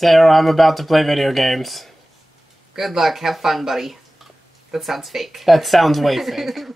Sarah, I'm about to play video games. Good luck. Have fun, buddy. That sounds fake. That sounds way fake.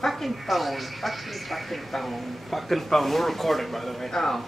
fucking phone. Fucking fucking phone. Fucking phone. We're recording, by the way. Oh.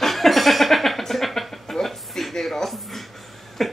Whoopsie doodles.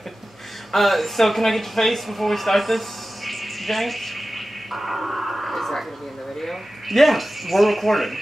uh, so can I get your face before we start this, James? Is that gonna be in the video? Yeah, we're recording.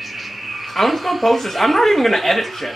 I'm just gonna post this. I'm not even gonna edit shit.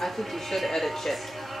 I think you should edit shit.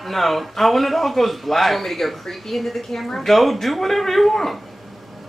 No. Oh, when it all goes Do you black. want me to go creepy into the camera? Go do whatever you want.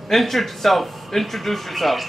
Introduce yourself. Introduce yourself.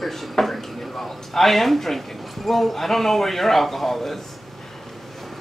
There should be drinking involved. I am drinking. Well, I don't know where your alcohol is.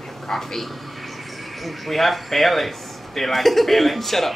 We have coffee. We have Baileys. You like Baileys? Shut up.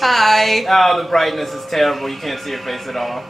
Hi. Oh, the brightness is terrible. You can't see your face at all.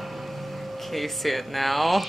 Can you see it now?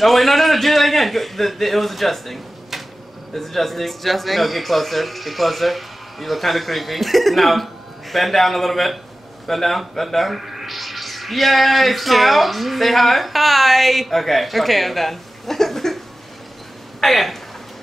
Oh wait, no, no, no. Do that again. The, the, it was adjusting. It's adjusting. It's adjusting? No, get closer. Get closer. You look kind of creepy. now, bend down a little bit. Bend down. Bend down. Yay! Smile. Say hi. Hi. Okay. Okay, you. I'm done. Okay.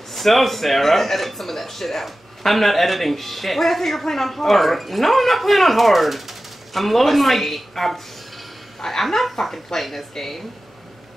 So Sarah, edit some of that shit out. I'm not editing shit. Wait, I thought you were playing on Or, hard. no, I'm not playing on hard. I'm loading my. Pussy. I'm, I, I'm not fucking playing this game.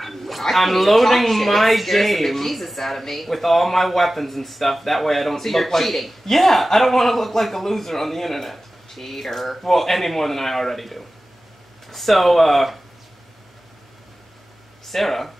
I I'm can't even loading talk shit. my It scares the game. Jesus out of me. with all my weapons and stuff. That way I don't So look you're like. cheating. Yeah, I don't want to look like a loser on the internet. Cheater. Well, any more than I already do. So, uh, Sarah,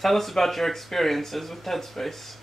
tell us about your experiences with Dead Space.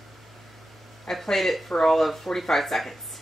I played it for all of 45 seconds.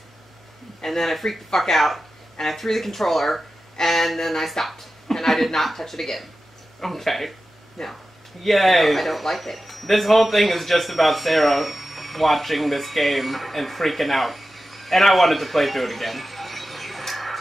And then I freaked the fuck out, and I threw the controller, and then I stopped. And I did not touch it again. Okay. No. Yay! No, I don't like it. This whole thing is just about Sarah watching this game and freaking out. And I wanted to play through it again.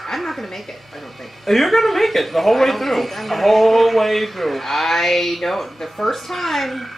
I'm not gonna make it, I don't think. You're gonna make it the whole I way through. The whole way through. I don't. The first time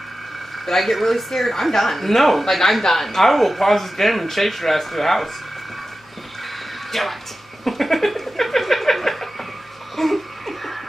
that I get really scared, I'm done. No. Like, I'm done. I will pause this game and chase your ass to the house. Do it.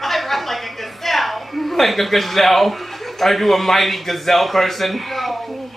I run like a gazelle. like a gazelle. Are you a mighty gazelle person? No.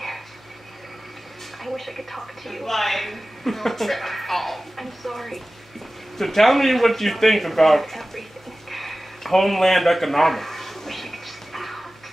I wish I could talk to you. Lying. No trip and fall. I'm sorry. So tell me what you think about Everything. homeland economics. Wish I could just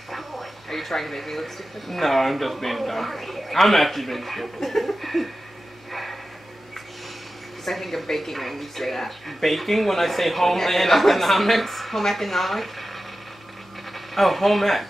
someone. Are you trying to make me look stupid? No, I'm just being dumb. I'm actually being stupid. Because I think of baking when you say that. Baking when I say homeland economics? Home economic? Oh, home ec.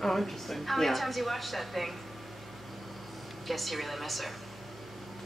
Oh, interesting. How many Yeah. times you watched that thing? Guess you really miss her.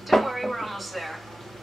Don't worry, we're almost there.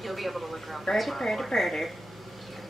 You'll be able to look around. Birdie, tomorrow birdie, morning. birdie.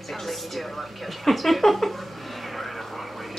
Sounds like you do have a lot of catching up to do.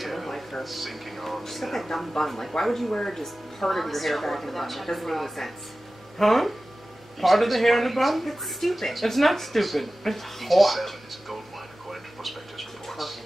I don't like her. She's got that dumb bun. Like, why would you wear just part of your hair back in a bun? It doesn't make any sense. Huh? Part of the hair in the bun? It's stupid. It's not stupid. It's hot. is a gold mine according to prospectus reports.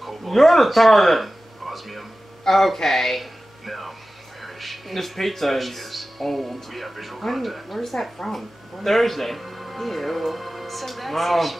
Cobalt, You're retarded. Osmium. Okay. Now, where is she? This pizza is old. We have visual When, contact. where's that from? When- Thursday. Ew. So that's Wow.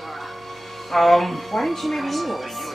Ishimura. Um, Why didn't you make The noodles?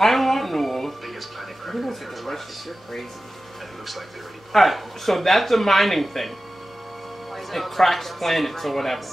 USG issue. I don't want noodles. Biggest planning for Noodles are everything delicious. You're crazy. And it looks like they're already Alright, so that's a mining thing. It cracks planets or whatever.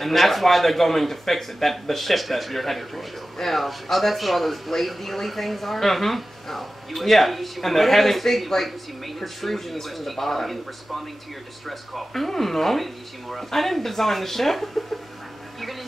And that's why they're going to fix it. That the ship that you're headed towards. Oh. Oh, that's what all those blade dealy things are? Mm-hmm. Oh. Yeah, and they're What heading. big, like, protrusions from the bottom? Responding to your distress call. I don't know. I didn't design the ship.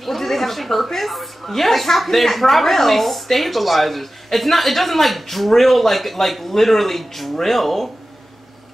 You're gonna need Well, do they have a purpose? Yes, Like, how can they're that probably drill- stabilizers. It's not. It doesn't like drill like like literally drill.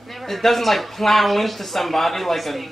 Never It doesn't like plow into somebody like a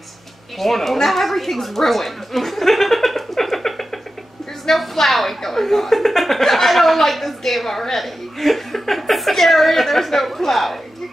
porno. Well, now everything's ruined. There's no plowing going on. I don't like this game already. It's scary. There's no plowing.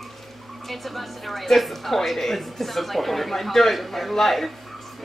It's a busted array. Disappointing. It's Sounds like disappointing. What am I doing with my life?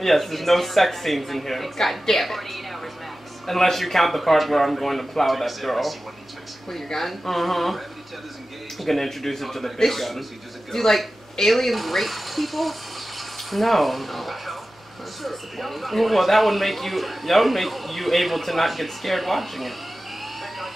Yes, there's no sex scenes in here. God damn it. 48 hours max. Unless you count the part where I'm going to plow that girl. With your gun? Uh-huh. Tethers engaged. I'm gonna introduce it to the big gun. Do like aliens rape people? No. Oh. Well, that would make you that would make you able to not get scared watching it.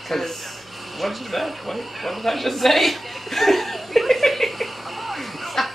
Cause what is that? What, what did I just say?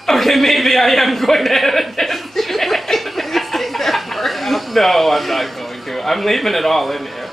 okay, maybe I am going to edit this. Please take that part out. No, I'm not going to. I'm leaving it all in here.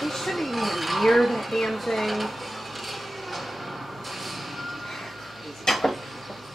They shouldn't even near the damn thing.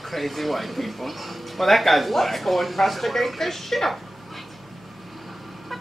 Crazy white people. Well, that guy's black. go investigate this ship. What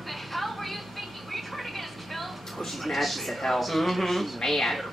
the hell were you thinking? Were you trying to get us killed? Oh, she's mad. She said hell. Mm-hmm. She's mad.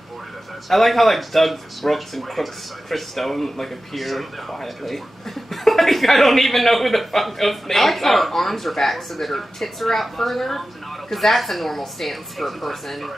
I like how like Doug Brooks and Crooks Chris Stone like appear quietly. like I don't even know who the fuck those names I like how her are. arms are back so that her tits are out further. Because that's a normal stance for a person.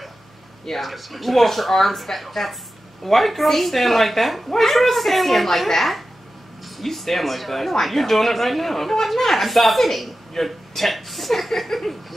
Yeah. Well, Push her arms back. That's. white girls See, stand like that. White I girls don't stand, stand like, like that. that. You stand like that. No, I You're don't. doing it right now. No, I'm not. I'm Stop. sitting. Your tits.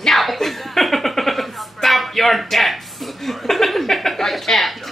No. Stop your tits. I can't.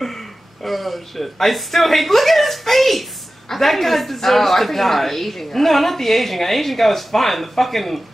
oh shit! I still hate. Look at his face. I that guy was- deserves oh, to thought you meant die. the Asian guy. No, not the Asian guy. Asian guy was fine. The fucking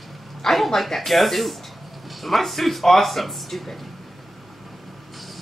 I don't like that Guess- suit. my suit's awesome. It's stupid.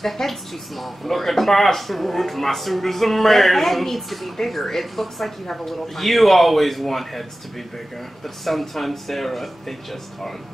The head's too small. Look at my suit. My suit is amazing. The head needs to be bigger. It looks like you have a little. You head. always want heads to be bigger, but sometimes, Sarah, they just aren't.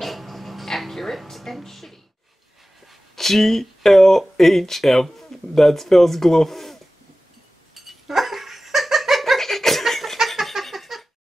accurate and shitty. G L H F. That spells glove.